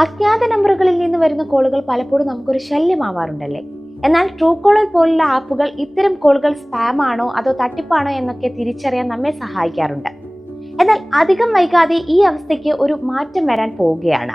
അജ്ഞാത നമ്പറുകളിൽ നിന്ന് വരുന്ന കോളുകൾ പലപ്പോഴും നമുക്കൊരു ശല്യമാവാറുണ്ടല്ലേ? എന്നാൽ ട്രൂ കോളർ പോലുള്ള ആപ്പുകൾ ഇത്തരം കോളുകൾ സ്പാം ആണോ അതോ തട്ടിപ്പാണോ എന്നൊക്കെ തിരിച്ചറിയാൻ നമ്മെ സഹായിക്കാറുണ്ട്. എന്നാൽ അധികം വൈകാതെ ഈ അവസ്ഥയ്ക്ക് ഒരു മാറ്റം വരാൻ പോവുകയാണ്.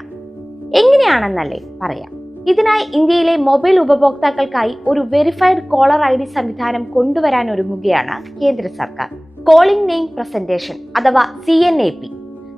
എങ്ങനെയാണെന്നല്ലേ പറയാം. ഇതിനായി ഇന്ത്യയിലെ മൊബൈൽ ഉപഭോക്താക്കൾക്കായി ഒരു വെരിഫൈഡ് കോളർ ഐ ഡി സംവിധാനം കൊണ്ടുവരാൻ ഒരുങ്ങുകയാണ് കേന്ദ്ര സർക്കാർ. കോളിംഗ് നെയിം പ്രസന്റേഷൻ അഥവാ സി എൻ എ പി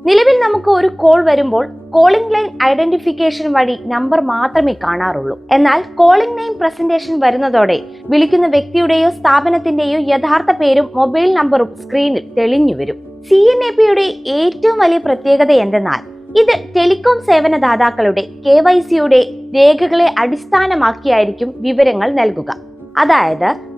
നിലവിൽ നമുക്ക് ഒരു കോൾ വരുമ്പോൾ കോളിംഗ് ലൈൻ ഐഡന്റിഫിക്കേഷൻ വഴി നമ്പർ മാത്രമേ കാണാറുള്ളൂ. എന്നാൽ കോളിംഗ് നെയിം പ്രസന്റേഷൻ വരുന്നതോടെ വിളിക്കുന്ന വ്യക്തിയുടെയോ സ്ഥാപനത്തിന്റെയോ യഥാർത്ഥ പേരും മൊബൈൽ നമ്പറും സ്ക്രീനിൽ തെളിഞ്ഞു വരും. സി എൻ എ പിയുടെ ഏറ്റവും വലിയ പ്രത്യേകത എന്തെന്നാൽ ഇത് ടെലികോം സേവനദാതാക്കളുടെ കെ വൈ സിയുടെ രേഖകളെ അടിസ്ഥാനമാക്കിയായിരിക്കും വിവരങ്ങൾ നൽകുക. അതായത്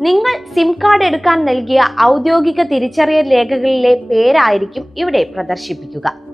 നിങ്ങൾ സിം കാർഡ് എടുക്കാൻ നൽകിയ ഔദ്യോഗിക തിരിച്ചറിയൽ രേഖകളിലെ പേരായിരിക്കും ഇവിടെ പ്രദർശിപ്പിക്കുക.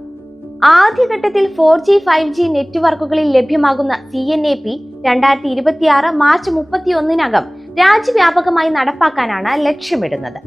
ആദ്യഘട്ടത്തിൽ ഫോർ ജി ഫൈവ് ജി നെറ്റ്വർക്കുകളിൽ ലഭ്യമാകുന്ന സി എൻ എ പി രണ്ടായിരത്തി ഇരുപത്തിയാറ് മാർച്ച് മുപ്പത്തി ഒന്നിനകം രാജ്യവ്യാപകമായി നടപ്പാക്കാനാണ് ലക്ഷ്യമിടുന്നത്.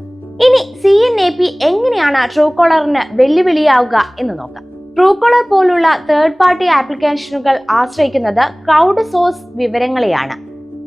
ഇനി സി എൻ എ പി എങ്ങനെയാണ് ട്രൂ കോളറിന് വെല്ലുവിളിയാവുക എന്ന് നോക്കാം. ട്രൂ കോളർ പോലുള്ള തേർഡ് പാർട്ടി ആപ്ലിക്കേഷനുകൾ ആശ്രയിക്കുന്നത് ക്രൗഡ് സോഴ്സ് വിവരങ്ങളെയാണ്.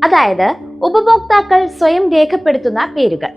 അതായത് ഉപഭോക്താക്കൾ സ്വയം രേഖപ്പെടുത്തുന്ന പേരുകൾ.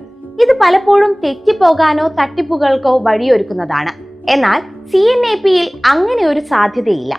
ഇത് പലപ്പോഴും തെറ്റിപ്പോകാനോ തട്ടിപ്പുകൾക്കോ വഴിയൊരുക്കുന്നതാണ്. എന്നാൽ സി എൻ എ പിയിൽ അങ്ങനെ ഒരു സാധ്യതയില്ല.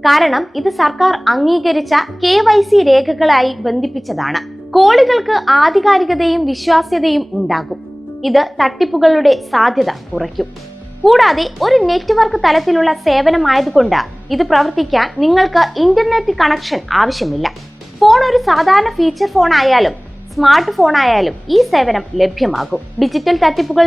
കാരണം ഇത് സർക്കാർ അംഗീകരിച്ച കെ വൈ സി രേഖകളായി ബന്ധിപ്പിച്ചതാണ്. കോളുകൾക്ക് ആധികാരികതയും വിശ്വാസ്യതയും ഉണ്ടാകും. ഇത് തട്ടിപ്പുകളുടെ സാധ്യത കുറയ്ക്കും. കൂടാതെ ഒരു നെറ്റ്വർക്ക് തലത്തിലുള്ള സേവനമായതുകൊണ്ട് ഇത് പ്രവർത്തിക്കാൻ നിങ്ങൾക്ക് ഇന്റർനെറ്റ് കണക്ഷൻ ആവശ്യമില്ല. ഫോൺ ഒരു സാധാരണ ഫീച്ചർ ഫോൺ ആയാലും സ്മാർട്ട് ഫോൺ ആയാലും ഈ സേവനം ലഭ്യമാകും. ഡിജിറ്റൽ തട്ടിപ്പുകൾ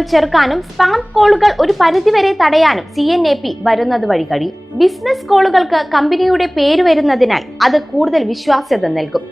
ചെറുക്കാനും സ്പാം കോളുകൾ ഒരു പരിധിവരെ തടയാനും സി എൻ എ പി വരുന്നത് വഴി കഴിയും. ബിസിനസ് കോളുകൾക്ക് കമ്പനിയുടെ പേര് വരുന്നതിനാൽ അത് കൂടുതൽ വിശ്വാസ്യത നൽകും.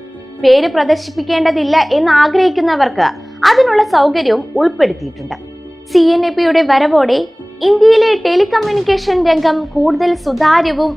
പേര് പ്രദർശിപ്പിക്കേണ്ടതില്ല എന്ന് ആഗ്രഹിക്കുന്നവർക്ക് അതിനുള്ള സൗകര്യവും ഉൾപ്പെടുത്തിയിട്ടുണ്ട്. സി എൻ എ പിയുടെ വരവോടെ ഇന്ത്യയിലെ ടെലികമ്മ്യൂണിക്കേഷൻ രംഗം കൂടുതൽ സുതാര്യവും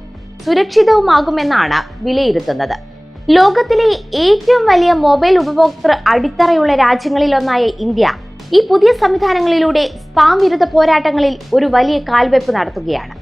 സുരക്ഷിതവുമാകുമെന്നാണ് വിലയിരുത്തുന്നത്. ലോകത്തിലെ ഏറ്റവും വലിയ മൊബൈൽ ഉപഭോക്തൃ അടിത്തറയുള്ള രാജ്യങ്ങളിലൊന്നായ ഇന്ത്യ. ഈ പുതിയ സംവിധാനങ്ങളിലൂടെ സ്പാം വിരുദ്ധ പോരാട്ടങ്ങളിൽ ഒരു വലിയ കാൽവെപ്പ് നടത്തുകയാണ്.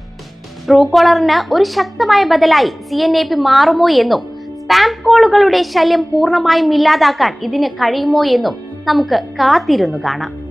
ട്രൂ കോളറിന് ഒരു ശക്തമായ ബദലായി സി എൻ എ പി മാറുമോ എന്നും സ്പാം കോളുകളുടെ ശല്യം പൂർണമായും ഇല്ലാതാക്കാൻ ഇതിന് കഴിയുമോ എന്നും നമുക്ക് കാത്തിരുന്നു കാണാം.